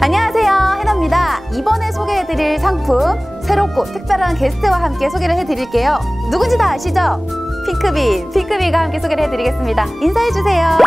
안녕하세요. 해나입니다. 이번에 소개해드릴 상품 새롭고 특별한 게스트와 함께 소개를 해드릴게요. 누군지 다 아시죠? 핑크빈 핑크빈과 함께 소개를 해드리겠습니다. 인사해주세요.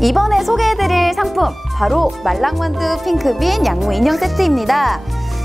이번에 소개해드릴 상품 바로 말랑만두 핑크빈 양모 인형 세트입니다.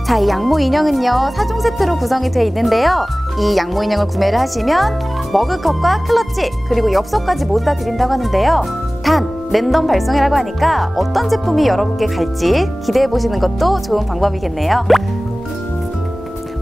자, 이 양모 인형은요, 4종 세트로 구성이 되어 있는데요. 이 양모 인형을 구매를 하시면 머그컵과 클러치, 그리고 엽서까지 모두 다 드린다고 하는데요. 단, 랜덤 발송이라고 하니까 어떤 제품이 여러분께 갈지 기대해 보시는 것도 좋은 방법이겠네요.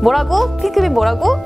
뭐라고? 핑크빈 뭐라고?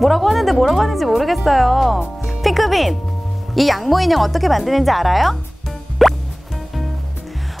뭐라고 하는데 뭐라고 하는지 모르겠어요. 핑크빈, 이 양모 인형 어떻게 만드는지 알아요?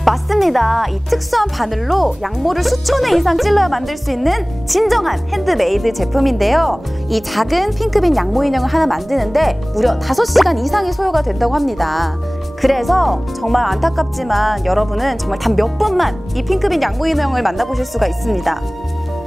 맞습니다. 이 특수한 바늘로 양모를 수천 회 이상 찔러야 만들 수 있는 진정한 핸드메이드 제품인데요. 이 작은 핑크빈 양모 인형을 하나 만드는데 무려 5시간 이상이 소요가 된다고 합니다. 그래서 정말 안타깝지만 여러분은 정말 단몇 분만 이 핑크빈 양모 인형을 만나보실 수가 있습니다.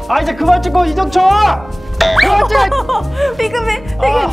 아 이제 그만 찍고 쳐! 그만 찍어! 핑크빈 되게?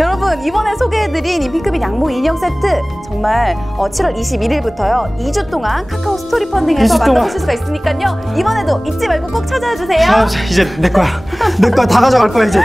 여러분 이번에 소개해드린 이 핑크빈 양모 인형 세트 정말 어, 7월 21일부터요 2주 동안 카카오 스토리 펀딩에서 2주 동안. 만나보실 수가 있으니까요 이번에도 잊지 말고 꼭 찾아와 주세요 아, 이제 내 거야. 내 거야 다 가져갈 거야 이제.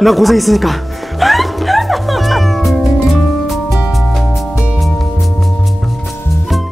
나 고생했으니까.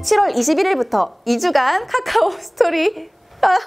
칠 7월 21일부터 2주간 카카오 스토리 아,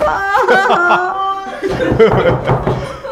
아.